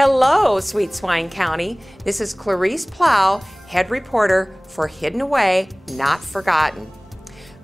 Hello, Sweet Swine County. This is Clarice Plow, head reporter for Hidden Away, Not Forgotten.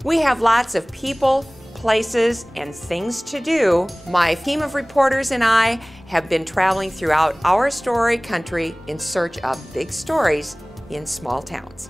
We have lots of people, places, and things to do. My team of reporters and I have been traveling throughout our story country in search of big stories in small towns.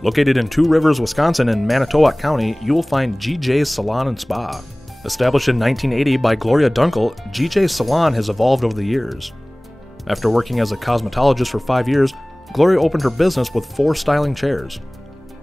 Located in Two Rivers, Wisconsin and Manitowoc County, you will find GJ's Salon and Spa. Established in 1980 by Gloria Dunkel, GJ Salon has evolved over the years. After working as a cosmetologist for five years, Gloria opened her business with four styling chairs.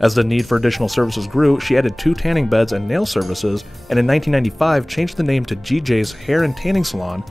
As the need for additional services grew, she added two tanning beds and nail services, and in 1995 changed the name to GJ's Hair and Tanning Salon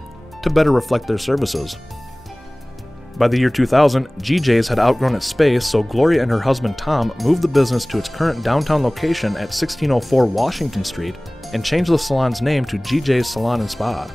to better reflect their services. By the year 2000, GJ's had outgrown its space, so Gloria and her husband Tom moved the business to its current downtown location at 1604 Washington Street and changed the salon's name to GJ's Salon and Spa.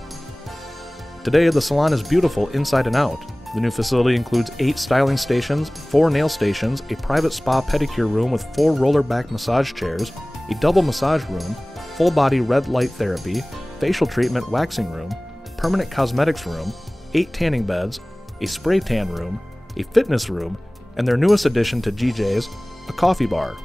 Today, the salon is beautiful inside and out. The new facility includes eight styling stations, four nail stations, a private spa pedicure room with four roller back massage chairs, a double massage room, full body red light therapy, facial treatment waxing room, permanent cosmetics room, eight tanning beds, a spray tan room, a fitness room, and their newest addition to GJ's, a coffee bar.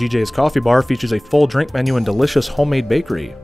GJ's Coffee Bar features a full drink menu and delicious homemade bakery.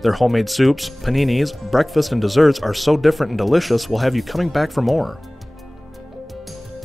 Their homemade soups, paninis, breakfast, and desserts are so different and delicious we'll have you coming back for more.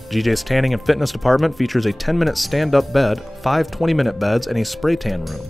GJ's Tanning and Fitness Department features a 10 minute stand up bed, five 20 minute beds, and a spray tan room.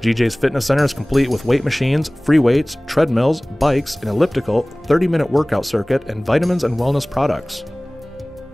GJ's Fitness Center is complete with weight machines, free weights, treadmills, bikes, an elliptical, 30 minute workout circuit, and vitamins and wellness products.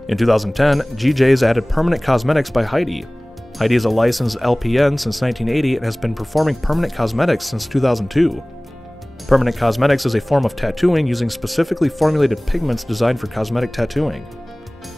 In 2010, GJ's added permanent cosmetics by Heidi. Heidi is a licensed LPN since 1980 and has been performing permanent cosmetics since 2002. Permanent cosmetics is a form of tattooing using specifically formulated pigments designed for cosmetic tattooing.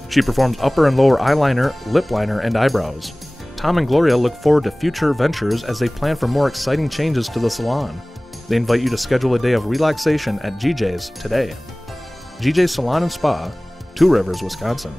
She performs upper and lower eyeliner, lip liner, and eyebrows. Tom and Gloria look forward to future ventures as they plan for more exciting changes to the salon. They invite you to schedule a day of relaxation at GJ's today. GJ's Salon and Spa, Two Rivers, Wisconsin.